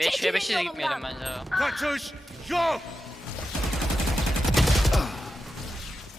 5 ve 5'e de gitmeyelim bence abi. Kaçış yok.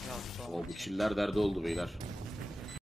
Yok, O bu çiller derdi oldu beyler.